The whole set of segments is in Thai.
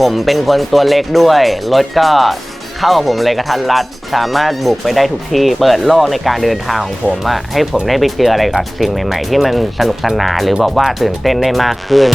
ผมเป็นคนตัวเล็กด้วย รถก็เข้ากับผมเลยกระทันรัด สามารถบุกไปได้ทุกที่เปิดโลกในการเดินทางของผมอะให้ผมได้ไปเจออะไรกับสิ่งใหม่ ๆ ที่มันสนุกสนานหรือบอกว่าตื่นเต้นได้มากขึ้น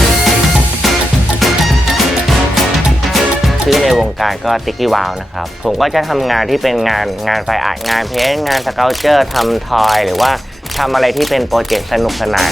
ชื่อในวงการก็ติ๊กกี้วาวนะครับ ผมก็จะทำงานที่เป็นงานงานไฟอาร์ตงานเพ้นงานสเกลเจอร์ทำทอย หรือว่าทำอะไรที่เป็นโปรเจกต์สนุกสนาน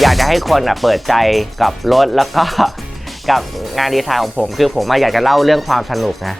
อยากจะให้คนอะเปิดใจกับรถแล้วก็ กับงานดีไซน์ของผม คือผมอะอยากจะเล่าเรื่องความสนุกนะ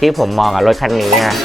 ที่ผมมองกับรถคันนี้นะ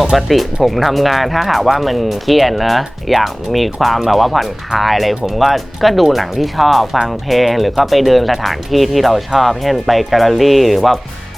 ปกติผมทำงานถ้าหากว่ามันเครียดนะอยากมีความแบบว่าผ่อนคลายอะไรผมก็ก็ดูหนังที่ชอบฟังเพลง หรือก็ไปเดินสถานที่ที่เราชอบ เช่นไปแกลเลอรี่ หรือว่า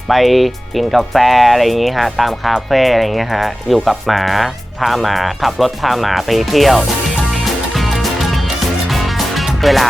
ไปกินกาแฟอะไรอย่างงี้ฮะตามคาเฟ่อะไรอย่างเงี้ยฮะอยู่กับหมาพาหมาขับรถพาหมาไปเที่ยว เวลา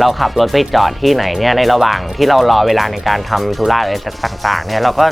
เราขับรถไปจอดที่ไหนเนี่ยในระหว่างที่เรารอเวลาในการทำธุระอะไรต่างๆเนี่ยเราก็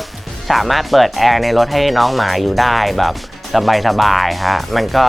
สามารถเปิดแอร์ในรถให้น้องหมาอยู่ได้แบบสบายๆฮะมันก็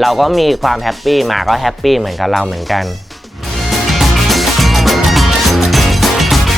เราก็มีความแฮปปี้หมาก็แฮปปี้เหมือนกับเราเหมือนกัน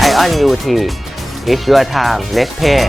Ion UT It's your time Let's pay